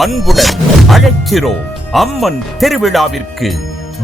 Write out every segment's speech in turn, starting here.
அன்புடன் அழைக்கிறோம் அம்மன் திருவிழாவிற்கு.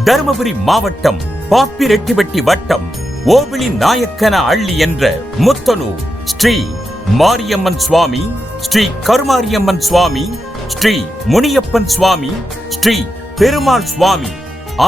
தருமபுரி மாவட்டம் பாப்பிரெட்டிவெட்டி வட்டம் ஓபிளி நாயக்கன அள்ளி என்ற முத்தனூர். ஸ்ரீ மாரியம்மன் சுவாமி ஸ்ரீ கருமாரியம்மன் சுவாமி ஸ்ரீ முனியப்பன் சுவாமி ஸ்ரீ பெருமாள் சுவாமி.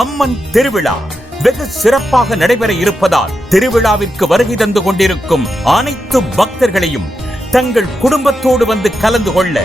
அம்மன் திருவிழா வெகு சிறப்பாக நடைபெற இருப்பதால் திருவிழாவிற்கு வருகை தந்து கொண்டிருக்கும் அனைத்து பக்தர்களையும் தங்கள் குடும்பத்தோடு வந்து கலந்து கொள்ள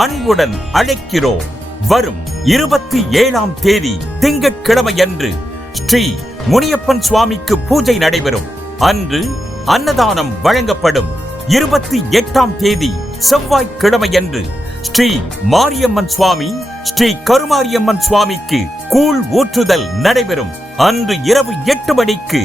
அன்புடன் அழைக்கிறோம். வரும் இருபத்தி ஏழாம் தேதி திங்கட்கிழமையன்று ஸ்ரீ முனியப்பன் சுவாமிக்கு பூஜை நடைபெறும். அன்று அன்னதானம் வழங்கப்படும். இருபத்தி எட்டாம் தேதி செவ்வாய்க்கிழமையன்று ஸ்ரீ மாரியம்மன் சுவாமி ஸ்ரீ கருமாரியம்மன் சுவாமிக்கு கூழ் ஊற்றுதல் நடைபெறும். அன்று இரவு எட்டு மணிக்கு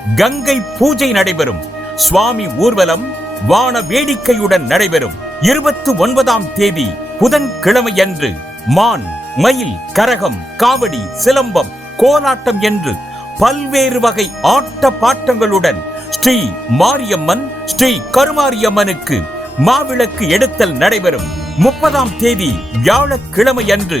கங்கை பூஜை நடைபெறும். சுவாமி ஊர்வலம் வான வேடிக்கையுடன் நடைபெறும். இருபத்தி ஒன்பதாம் தேதி புதன்கிழமையன்று மான் மயில் கரகம் காவடி சிலம்பம் கோலாட்டம் என்று பல்வேறு வகை ஆட்ட பாட்டங்களுடன் ஸ்ரீ மாரியம்மன் ஸ்ரீ கருமாரியம்மனுக்கு மாவிளக்கு எடுத்தல் நடைபெறும். முப்பதாம் தேதி வியாழக்கிழமையன்று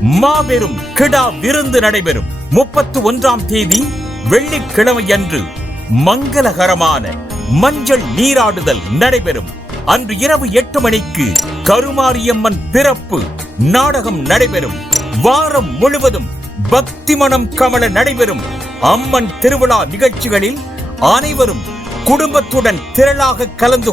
மாபெரும் கிடா விருந்து நடைபெறும். முப்பத்து ஒன்றாம் தேதி வெள்ளிக்கிழமையன்று மங்களகரமான மஞ்சள் நீராடுதல் நடைபெறும். அன்று இரவு எட்டு மணிக்கு கருமாரியம்மன் பிறப்பு நாடகம் நடைபெறும். வாரம் முழுவதும் பக்தி மனம் கமல நடைபெறும். அம்மன் திருவிழா நிகழ்ச்சிகளில் அனைவரும் குடும்பத்துடன் திரளாக கலந்து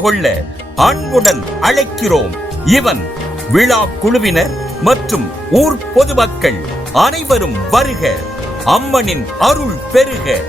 கொள்ள அன்புடன் அழைக்கிறோம். இவன் விழா குழுவினர் மற்றும் ஊர் பொதுமக்கள் அனைவரும் வருக. அம்மனின் அருள் பெருக.